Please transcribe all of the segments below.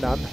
的安排。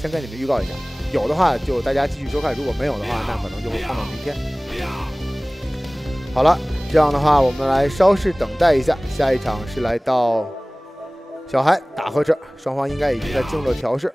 先跟你们预告一下，有的话就大家继续收看，如果没有的话，那可能就会放到明天。好了，这样的话，我们来稍事等待一下，下一场是来到小孩打和这，双方应该已经在进入调试。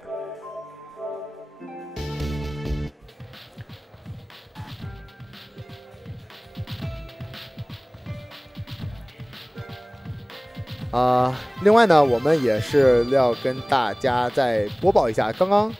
啊，另外呢，我们也是要跟大家再播报一下，刚刚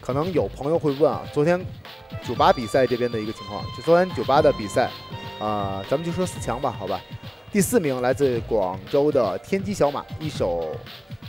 可能有朋友会问啊，昨天酒吧比赛这边的一个情况，就昨天酒吧的比赛，啊，咱们就说四强吧，好吧，第四名来自广州的天机小马，一手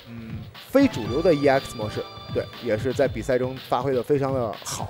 嗯非主流的 EX 模式，对，也是在比赛中发挥的非常的好，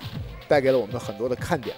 带给了我们很多的看点。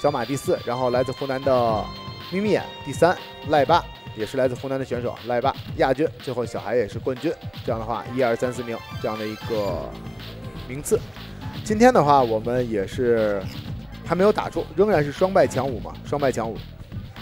小马第四，然后来自湖南的眯眯眼第三，赖八。也是来自湖南的选手赖霸亚军，最后小孩也是冠军。这样的话，一二三四名这样的一个名次。今天的话，我们也是还没有打出，仍然是双败强五嘛，双败强五。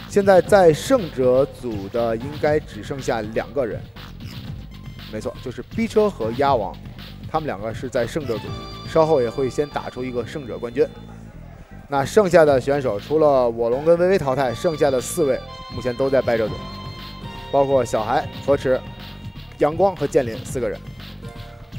现在在胜者组的应该只剩下两个人，没错，就是 B 车和鸭王，他们两个是在胜者组，稍后也会先打出一个胜者冠军。那剩下的选手除了我龙跟微微淘汰，剩下的四位目前都在败者组。包括小孩、河池、阳光和建林四个人。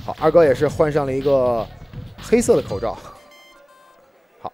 好，二哥也是换上了一个黑色的口罩。好，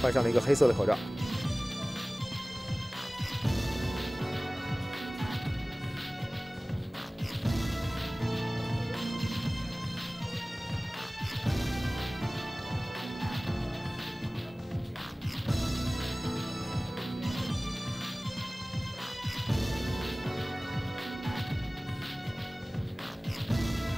换上了一个黑色的口罩。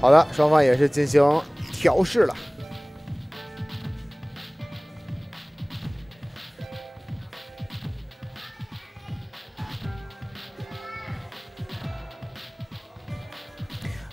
好的，双方也是进行调试了。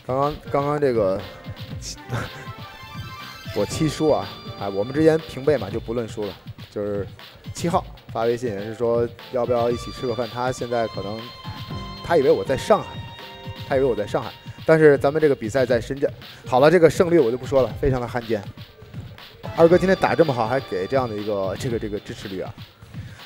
刚刚刚刚这个，我七叔啊，哎，我们之间平辈嘛，就不论输了。就是七号发微信也是说要不要一起吃个饭，他现在可能他以为我在上海，他以为我在上海。但是咱们这个比赛在深圳，好了，这个胜率我就不说了，非常的罕见。二哥今天打这么好，还给这样的一个这个这个支持率啊！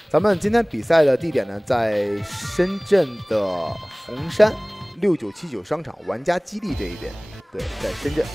咱们今天比赛的地点呢，在深圳的红山六九七九商场玩家基地这一边。对，在深圳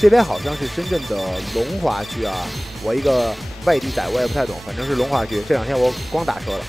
这边好像是深圳的龙华区啊。我一个外地仔，我也不太懂，反正是龙华区。这两天我光打车了，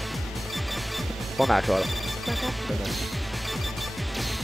光打车了。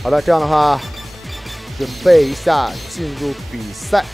好的，这样的话。准备一下，进入比赛。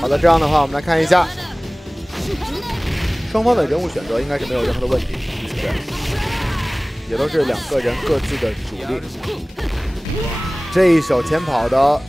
好的，这样的话，我们来看一下。双方的人物选择应该是没有任何的问题，对不对，也都是两个人各自的主力。这一手前跑的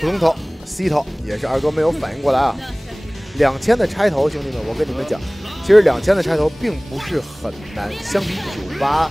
普通头 C 头也是二哥没有反应过来啊！两千的拆头，兄弟们，我跟你们讲，其实两千的拆头并不是很难，相比九八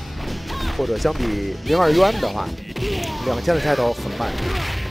或者相比零二 UN 的话，两千的拆头很慢。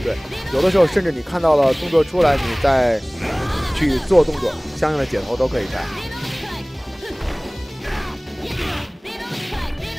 对，有的时候甚至你看到了动作出来，你再去做动作，相应的解头都可以拆。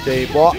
这一波，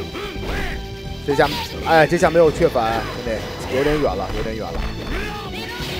这下，哎，这下没有缺反，兄弟，有点远了，有点远了。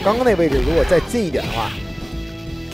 刚刚那位置如果再近一点的话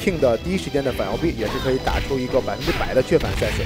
，King 的第一时间的反摇臂也是可以打出一个百分之百的缺反赛斯。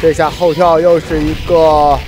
这下后跳又是一个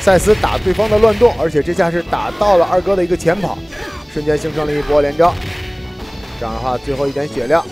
赛斯打对方的乱动，而且这下是打到了二哥的一个前跑，瞬间形成了一波连招。这样的话，最后一点血量。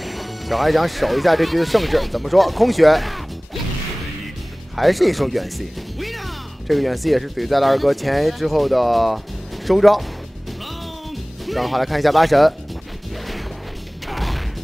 小孩想守一下这局的胜势，怎么说？空血，还是一手远 C，这个远 C 也是怼在了二哥前 A 之后的收招。然后来看一下八神，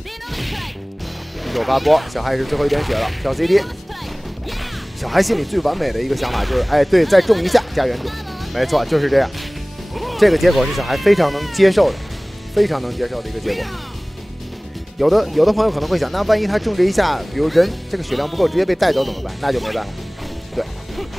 一手八波，小孩也是最后一点血了，跳 CD。小孩心里最完美的一个想法就是，哎，对，再中一下加原主，没错，就是这样。这个结果是小孩非常能接受的，非常能接受的一个结果。有的有的朋友可能会想，那万一他中这一下，比如人这个血量不够，直接被带走怎么办？那就没办法。对，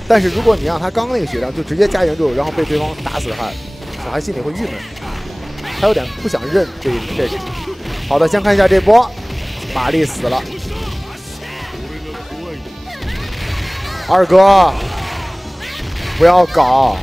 但是如果你让他刚刚那个血量就直接加援助，然后被对方打死的话，小孩心里会郁闷，他有点不想认这这个。好的，先看一下这波，玛丽死了。二哥，不要搞！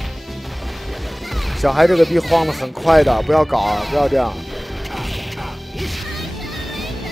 小孩这个币晃的很快的，不要搞，不要这样。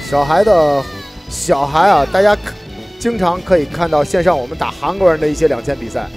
小孩的，小孩啊，大家可经常可以看到线上我们打韩国人的一些两千比赛，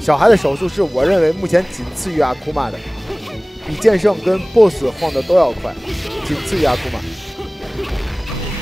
小孩的手速是我认为目前仅次于阿库玛的，比剑圣跟 BOSS 晃的都要快，仅次于阿库玛。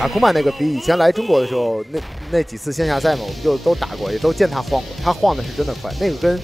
阿库玛那个比以前来中国的时候，那那几次线下赛嘛，我们就都打过，也都见他晃过。他晃的是真的快。那个跟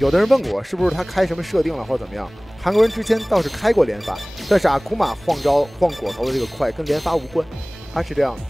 有的人问过，是不是他开什么设定了或者怎么样？韩国人之前倒是开过连发，但是阿库玛晃招晃果头的这个快跟连发无关，他是这样的。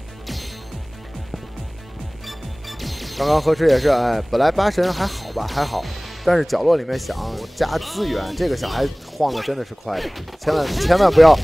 刚刚何池也是，哎，本来八神还好吧，还好，但是角落里面想加资源，这个小孩晃的真的是快的，千万千万不要，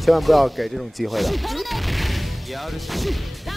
千万不要给这种机会的。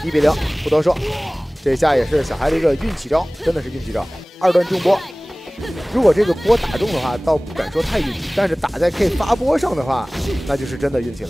一比零，不多说。这下也是小孩的一个运气招，真的是运气招。二段重波，如果这个波打中的话，倒不敢说太运气，但是打在 K 发波上的话，那就是真的运气了。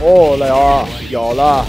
哦，来哦，有了！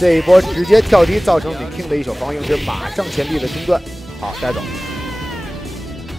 这一波直接跳低，造成李 King 的一手防御是马上前臂的中断，好带走。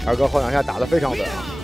二哥后两下打得非常稳啊！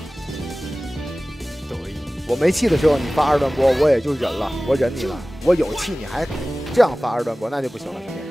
我没气的时候你发二段波，我也就忍了，我忍你了。我有气你还这样发二段波，那就不行了，兄弟。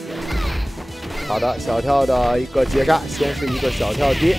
好的，小跳的一个截杀，先是一个小跳低，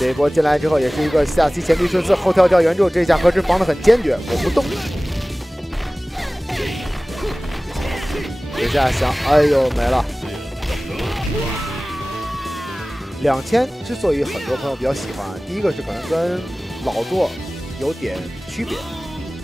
这一波进来之后也是一个下期前臂顺刺，后跳跳援助，这下何止防得很坚决，我不动。这下想，哎呦没了。两千之所以很多朋友比较喜欢，第一个是可能跟老作有点区别，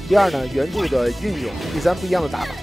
第二呢原著的运用，第三不一样的打法，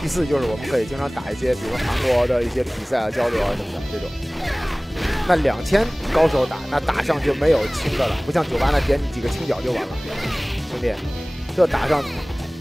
第四就是我们可以经常打一些，比如说韩国的一些比赛啊、交流啊什么的这种。那两千高手打，那打上就没有轻的了，不像酒吧那点几个轻脚就完了，兄弟，这打上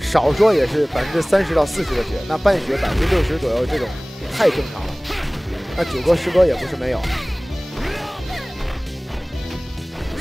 少说也是百分之三十到四十的血，那半血百分之六十左右这种太正常了。那九哥十哥也不是没有。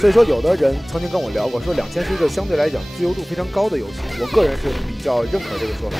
所以说，有的人曾经跟我聊过，说两千是一个相对来讲自由度非常高的游戏。我个人是比较认可这个说法。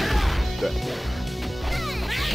对，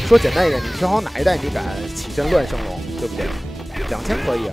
说简单一点，你平衡哪一代你敢起身乱升龙，对不对？两千可以，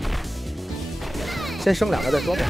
先升两个再说吧。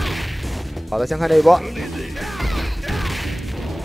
好的，先看这一波，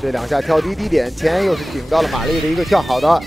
这两下跳低低点，前又是顶到了玛丽的一个跳，好的，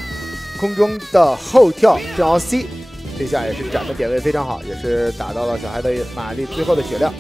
空中的后跳正好 C。这下也是斩的点位非常好，也是打到了小孩的玛丽最后的血量。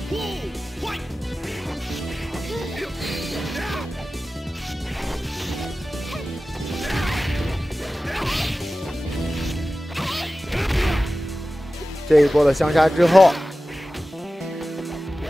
这一波的相杀之后，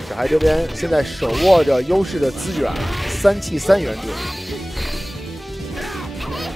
小孩这边现在手握着优势的资源，三气三援助，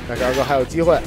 但是二哥还有机会。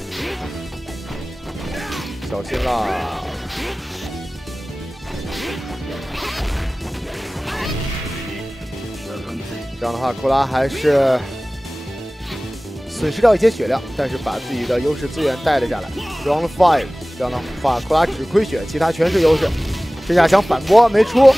小心啦！这样的话，库拉还是损失掉一些血量，但是把自己的优势资源带了下来。Round five，这样的话，库拉只亏血，其他全是优势。这下想反驳没出，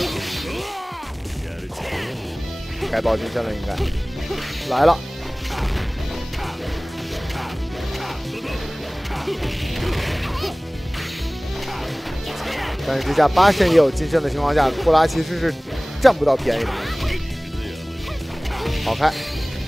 该报金身了，应该来了。但是这下八神也有金身的情况下，库拉其实是占不到便宜的。好开，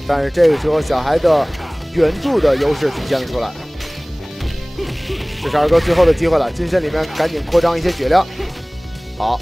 但是这个时候小孩的援助的优势体现了出来。这是二哥最后的机会了，金身里面赶紧扩张一些血量。好，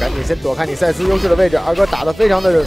赶紧先躲开你赛斯优势的位置。二哥打的非常的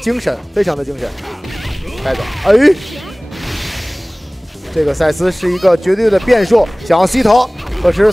精神，非常的精神。带走，哎，这个赛斯是一个绝对的变数，想要吸头，可是。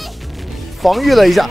防御了一下，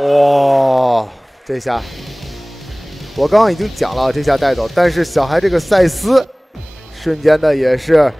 哇！这下我刚刚已经讲了，这下带走。但是小孩这个赛斯，瞬间的也是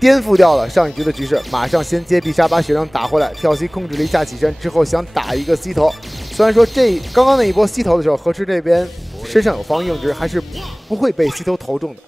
颠覆掉了上一局的局势，马上先接必杀把血量打回来，跳 C 控制了一下起身之后想打一个 C 头，虽然说这刚刚那一波 C 头的时候，河池这边身上有防硬直，还是不会被 C 头投中的，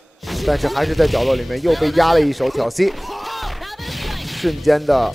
但是还是在角落里面又被压了一手挑 C，瞬间的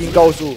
音高速。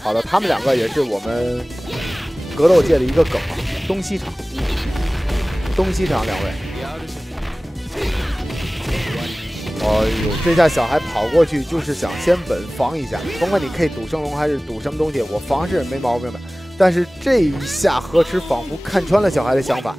好的，他们两个也是我们格斗界的一个梗啊，东西场，东西场两位。哎呦，这下小孩跑过去就是想先稳防一下，甭管你 K 赌升龙还是赌什么东西，我防是没毛病的。但是这一下河池仿佛看穿了小孩的想法，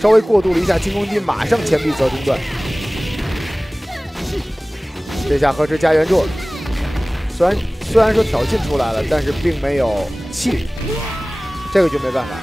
稍微过渡了一下轻攻击，马上前臂则中断。这下河池加援助，虽然虽然说挑衅出来了，但是并没有气，这个就没办法。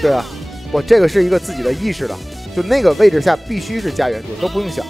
对啊，我这个是一个自己的意识的，就那个位置下必须是加援助，都不用想。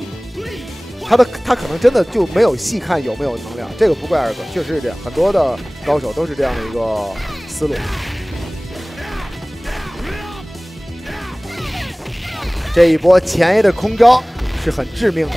他的他可能真的就没有细看有没有能量，这个不怪二哥，确实是这样，很多的高手都是这样的一个思路。这一波前 A 的空招是很致命的，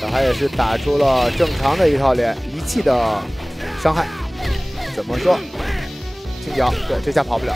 小孩也是打出了正常的一套连一气的伤害。怎么说？轻脚，对，这下跑不了。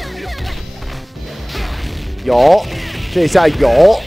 有，这下有。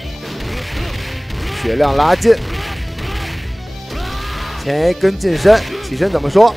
血量拉近，前 A 跟近身，起身怎么说？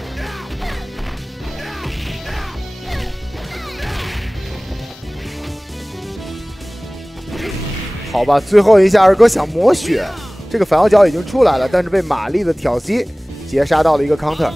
好吧，最后一下二哥想抹血，这个反摇脚已经出来了，但是被玛丽的挑袭截杀到了一个 counter。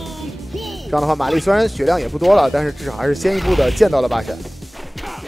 这样的话，玛丽虽然血量也不多了，但是至少还是先一步的见到了八神。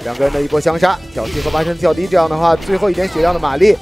两个人的一波相杀，挑衅和八神较低，这样的话，最后一点血量的玛丽。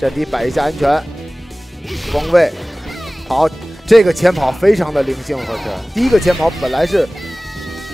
阵地摆一下安全，方位，好，这个前跑非常的灵性，和是第一个前跑本来是，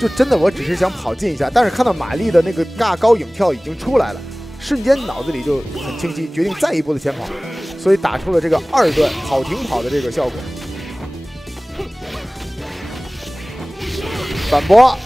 就真的我只是想跑近一下，但是看到玛丽的那个尬高影跳已经出来了，瞬间脑子里就很清晰，决定再一步的前跑，所以打出了这个二段跑停跑的这个效果。反驳，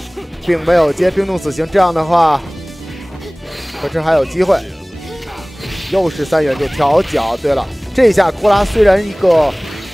并没有接冰冻死刑，这样的话，可是还有机会。又是三元就调脚。对了，这下库拉虽然一个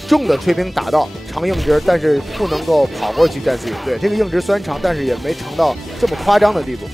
重的吹兵打到长硬直，但是不能够跑过去战 C。对，这个硬直虽然长，但是也没长到这么夸张的地步。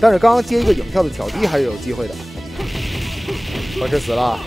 但是刚刚接一个影跳的挑低还是有机会的。我是死了，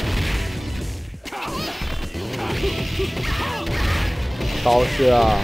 刀式啊，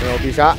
没有必杀。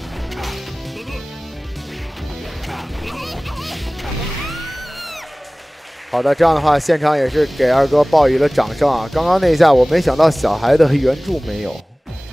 好的，这样的话，现场也是给二哥报以了掌声啊！刚刚那一下，我没想到小孩的原著没有，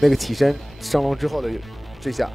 那个起身升龙之后的这下。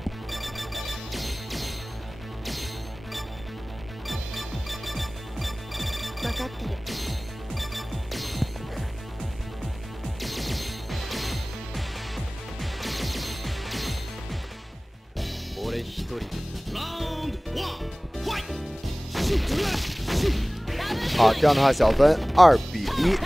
这样的话小分二比一。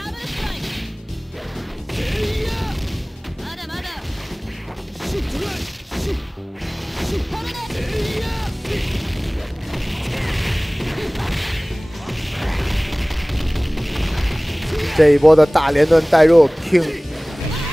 这一波的大连段带入，King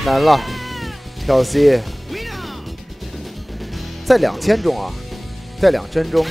难了，跳 C，在两千中啊，在两千中，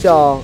像。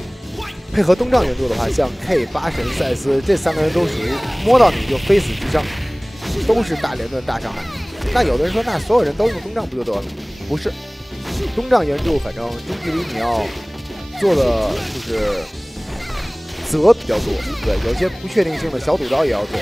配合东丈援助的话，像 K 八神赛斯这三个人都属于摸到你就非死即伤，都是大连段大伤害。那有的人说，那所有人都用东丈不就得了？不是，东丈援助反正中距离你要做的就是则比较多，对，有些不确定性的小赌招也要做。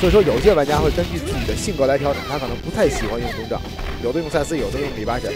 所以说，有些玩家会根据自己的性格来调整，他可能不太喜欢用东丈，有的用赛斯，有的用李八神。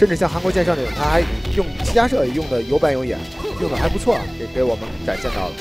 甚至像韩国剑圣这种，他还用七加射用的有板有眼，用的还不错，给给我们展现到了。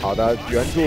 好的，援助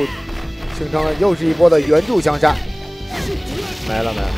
形成了又是一波的援助相杀，没了没了，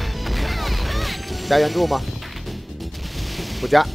加援助吗？不加，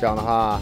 这样的话，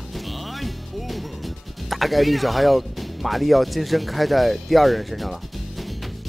大概率小孩要玛丽要金身开在第二人身上了。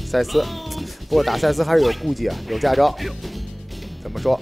赛斯，不过打赛斯还是有顾忌啊，有驾照。怎么说？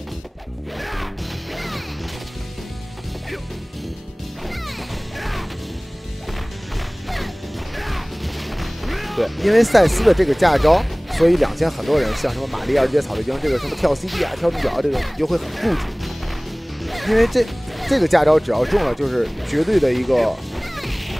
对，因为赛斯的这个驾招，所以两千很多人像什么玛丽二阶草莓精这个什么跳 CD 啊、跳地表啊这种，你就会很顾忌，因为这这个驾招只要中了，就是绝对的一个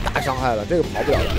大伤害了，这个跑不了的。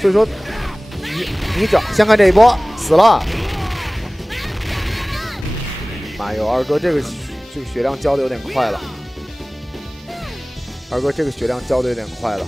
所以说，你你找先看这一波死了，妈哟，二哥这个这个血量交的有点快了，二哥这个血量交的有点快了。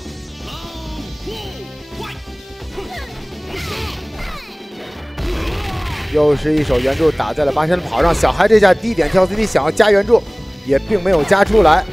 又是一手援助打在了八神的跑上，小孩这下低点跳 CD 想要加援助，也并没有加出来。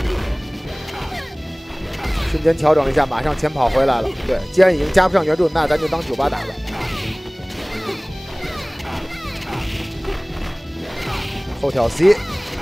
瞬间调整一下，马上前跑回来了。对，既然已经加不上援助，那咱就当酒吧打了。后跳 C，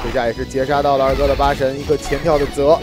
这下也是截杀到了二哥的八神，一个前跳的泽。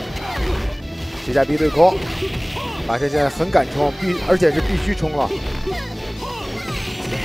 这下 B 对空，八神现在很敢冲，必而且是必须冲了。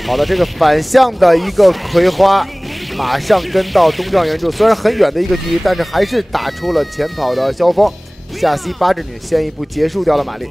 好的，这个反向的一个葵花，马上跟到东丈援助，虽然很远的一个距离，但是还是打出了前跑的萧峰。下 C 八之女先一步结束掉了玛丽。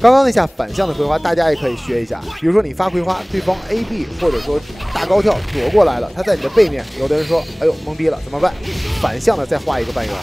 刚刚那下反向的葵花，大家也可以学一下。比如说你发葵花，对方 A B 或者说大高跳躲过来了，他在你的背面，有的人说，哎呦懵逼了，怎么办？反向的再画一个半圆，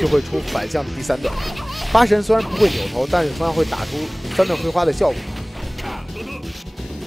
就会出反向的第三段。八神虽然不会扭头，但是同样会打出三段葵花的效果。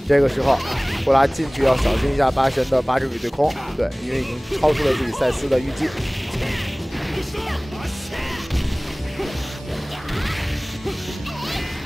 这个时候，布拉进去要小心一下八神的八之女对空，对，因为已经超出了自己赛斯的预计。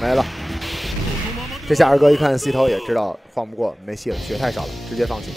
没了，这下二哥一看 C 头也知道晃不过，没戏了，血太少了，直接放弃。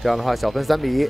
这样的话，小分三比一。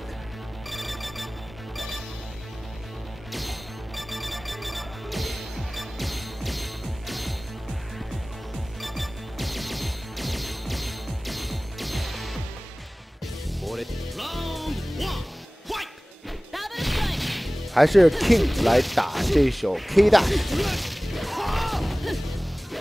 还是 King 来打这首 K 大，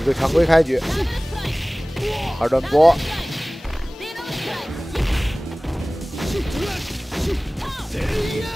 一个常规开局，二段波，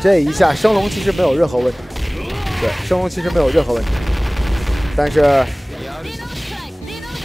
这一下升龙其实没有任何问题，对，升龙其实没有任何问题，但是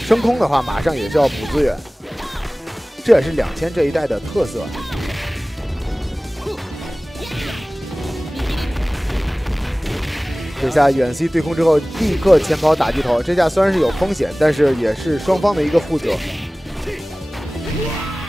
升空的话马上也是要补资源，这也是两千这一代的特色。这下远 C 对空之后，立刻前跑打击头。这下虽然是有风险，但是也是双方的一个互折。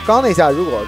刚那下如果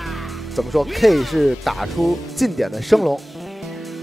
怎么说，K 是打出近点的升龙，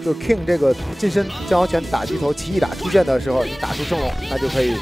就是 King 这个近身降妖拳打击头奇异打出现的时候，你打出升龙，那就可以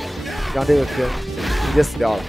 让这个 King 直接死掉了。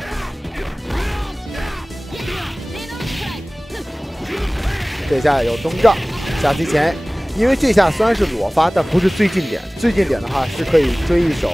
这下有东丈下提前。因为这下虽然是裸发，但不是最近点。最近点的话是可以追一手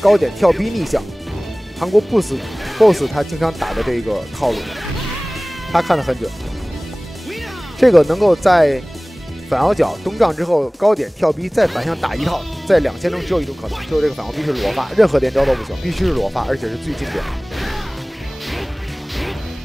高点跳逼逆向。韩国 BOSS BOSS 他经常打的这个套路，他看得很准。这个能够在反摇角东丈之后高点跳逼再反向打一套，在两千中只有一种可能，就是这个反摇逼是裸发，任何连招都不行，必须是裸发，而且是最近点。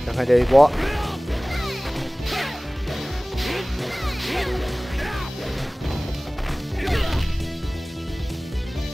看看这一波。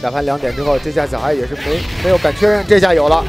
打盘两点之后，这下小孩也是没没有敢确认，这下有了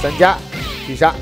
三加必杀。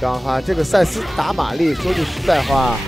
这样的话，这个赛斯打玛丽，说句实在话，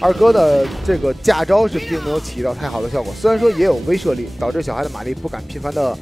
二哥的这个驾招是并没有起到太好的效果。虽然说也有威慑力，导致小孩的玛丽不敢频繁的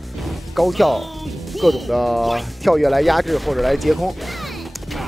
高跳，各种的跳跃来压制或者来截空，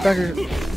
但是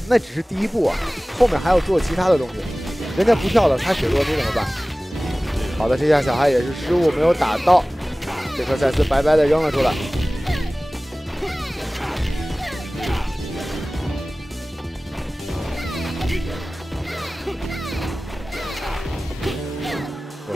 那只是第一步啊，后面还要做其他的东西。人家不跳了，他血弱，你怎么办？好的，这下小孩也是失误，没有打到，这颗赛斯白白的扔了出来。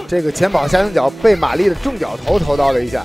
这个前跑下行脚被玛丽的重脚头投到了一下，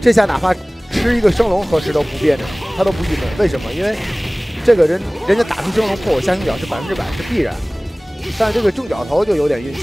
这下哪怕吃一个升龙，何时都不别扭，他都不郁闷。为什么？因为这个人人家打出升龙破我下行脚是百分之百是必然，但这个重脚头就有点运气。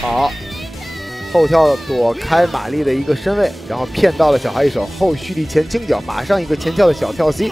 好，后跳躲开玛丽的一个身位，然后骗到了小孩一手后蓄力前倾脚，马上一个前跳的小跳 C。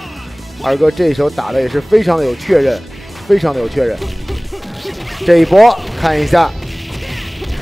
二哥这一手打的也是非常的有确认，非常的有确认。这一波看一下，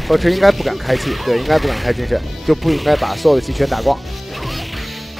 何池应该不敢开气，对，应该不敢开金身，就不应该把所有的气全打光。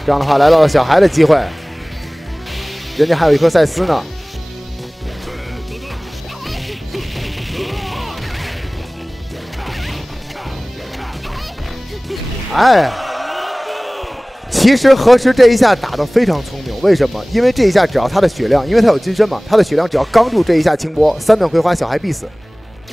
这样的话，来到了小孩的机会，人家还有一颗赛斯呢。哎。其实何时这一下打得非常聪明，为什么？因为这一下只要他的血量，因为他有金身嘛，他的血量只要刚住这一下清波，三秒葵花小孩必死。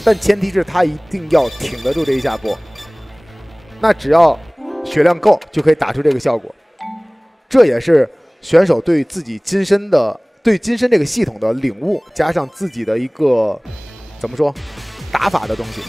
但前提是他一定要挺得住这一下波。那只要血量够，就可以打出这个效果。这也是选手对自己金身的、对金身这个系统的领悟，加上自己的一个怎么说打法的东西。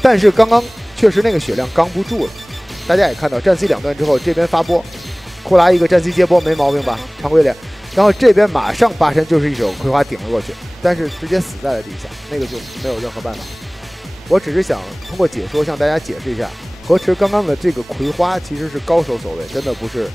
但是刚刚确实那个血量刚不住了，大家也看到战 C 两段之后，这边发波。库拉一个战 C 接波没毛病吧？常规脸，然后这边马上八神就是一手葵花顶了过去，但是直接死在了地下，那个就没有任何办法。我只是想通过解说向大家解释一下，何池刚刚的这个葵花其实是高手所为，真的不是。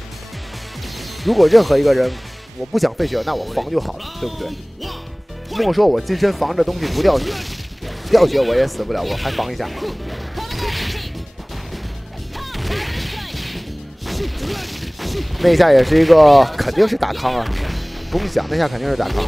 如果任何一个人我不想费血，那我防就好了，对不对？莫说我金身防着东西不掉血，掉血我也死不了，我还防一下。那下也是一个，肯定是打康啊！不用想，那下肯定是打康。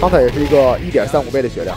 康特也是一个一点三五倍的血量。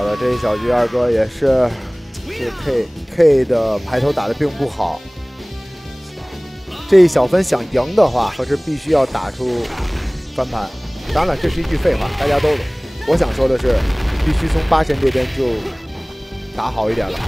好的，这一小局二哥也是，这 K K 的排头打的并不好。这一小分想赢的话，可是必须要打出翻盘。当然了，这是一句废话，大家都懂。我想说的是，必须从八神这边就打好一点了。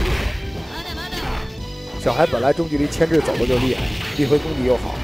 小孩本来中距离牵制走的就厉害，一回功底又好。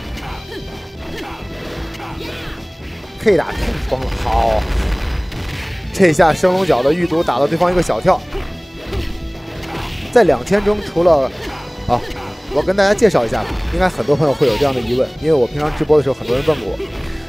K 打 K 崩了，好。这下升龙角的预毒打到对方一个小跳，在两千中除了啊，我跟大家介绍一下，应该很多朋友会有这样的疑问，因为我平常直播的时候很多人问过我，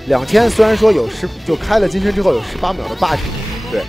两千虽然说有十就开了金身之后有十八秒的霸体，对，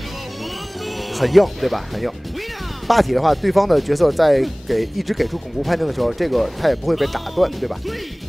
很硬对吧？很硬。霸体的话，对方的角色在给一直给出巩固判定的时候，这个他也不会被打断，对吧？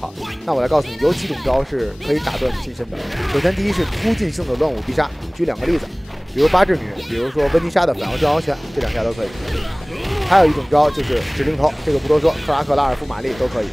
好，那我来告诉你，有几种招是可以打断金身的。首先，第一是突进性的乱舞必杀，举两个例子，比如八智女，比如说温妮莎的反摇正摇拳，这两下都可以。还有一种招就是指令头，这个不多说，克拉克、拉尔夫、玛丽都可以。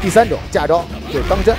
第三种架招就是当真。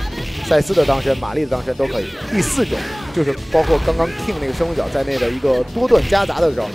赛斯的当身，玛丽的当身都可以。第四种就是包括刚刚 King 那个升龙脚在内的一个多段夹杂的招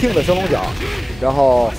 ，King 的升龙脚，然后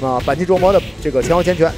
啊反击琢磨的这个前后前拳，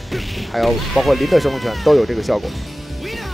还有包括林的升龙拳都有这个效果。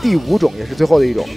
第五种也是最后的一种，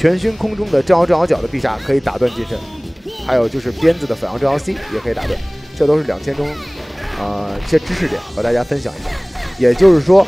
全勋空中的正摇正摇脚的必杀可以打断近身，还有就是鞭子的反摇正摇 C 也可以打断，这都是两千中啊一些知识点和大家分享一下。也就是说。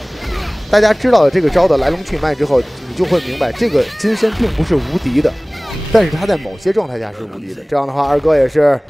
大家知道了这个招的来龙去脉之后，你就会明白这个金身并不是无敌的，但是他在某些状态下是无敌的。这样的话，二哥也是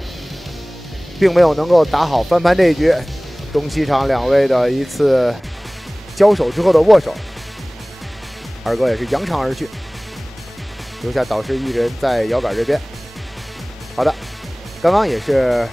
并没有能够打好翻盘这一局。东西场两位的一次交手之后的握手，二哥也是扬长而去，留下导师一人在摇杆这边。好的，刚刚也是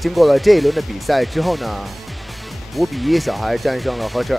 经过了这一轮的比赛之后呢，五比一，小孩战胜了何池。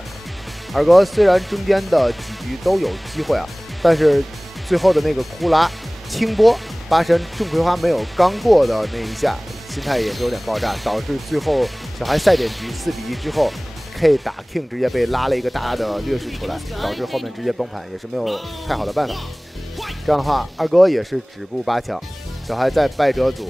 二哥虽然中间的几局都有机会啊，但是最后的那个库拉清波八神重葵花没有刚过的那一下，心态也是有点爆炸，导致最后小孩赛点局四比一之后，K 打 King 直接被拉了一个大的劣势出来，导致后面直接崩盘，也是没有太好的办法。这样的话，二哥也是止步八强，小孩在败者组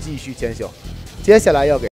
继续前行，接下来要给。